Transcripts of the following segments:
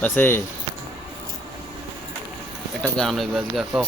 বাসে একটা গান হইবে আজকে কও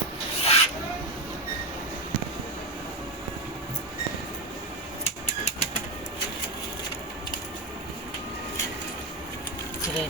রে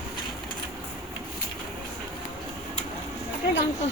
একটা গান কর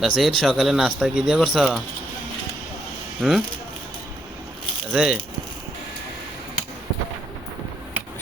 বাসের সকালে নাস্তা কি দিয়ে করছ? হুম? আছে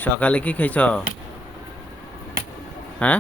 সকালে কি খাইছ? হ্যাঁ?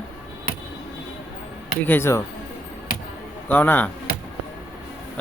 কি খাইছ? কও না।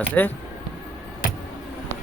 আছে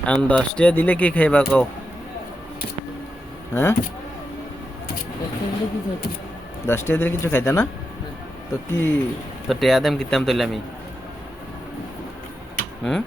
এখন দশটা দিলে কি খাইবা কও? হ্যাঁ? কি দিলে কিছু খাইতে না? তো কি তো টেয়া দেম কিতাম তৈলে আমি হুম?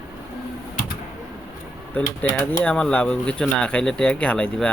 তাহলে টেয়া দিয়ে আমার লাভ হইব কিছু না খাইলে টেয়া কি হালাই দিবা?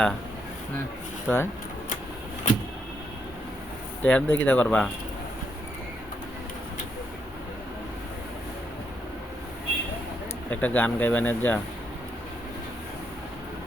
না। তাই? টেয়ার দিয়ে কিতা করবা? একটা গান গাইবানের যা।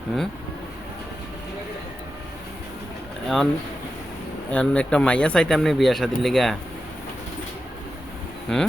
হুম? এখন এখন একটা মাইয়া চাইতাম নি বিয়া শাদির লেগা। হুম?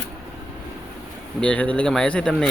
বিয়া শাদির লেগে মাইয়া চাইতাম নি।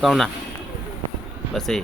কও না। বাস। এই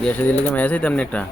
বিয়া শাদির লেগে মাইয়া চাইতাম নি একটা।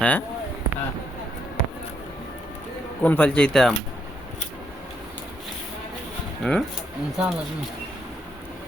হ্যাঁ? হ্যাঁ। কোন ফাইল চাইতাম?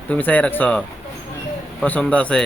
তুমি চাই রাখছ? পছন্দ আছে।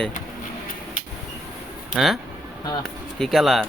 হ্যাঁ? হ্যাঁ। কি কালার?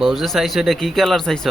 বউ যে চাইছো এটা কি কালার চাইছ?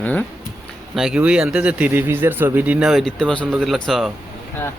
হুম? নাকি ওই আনতে যে থ্রি পিসের ছবি দিন না এডিটতে পছন্দ করে লাগছ? হ্যাঁ।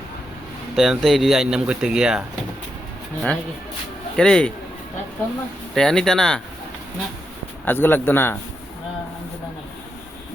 তাই আনতে এডি আইনাম করতে গিয়া। হ্যাঁ? নাকি? কে রে? একদম না। না? আজকে লাগতো না?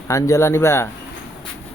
আঞ্জলা নিবা?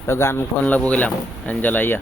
তো গান কোন লাগবো গেলাম আঞ্জলা ইয়া।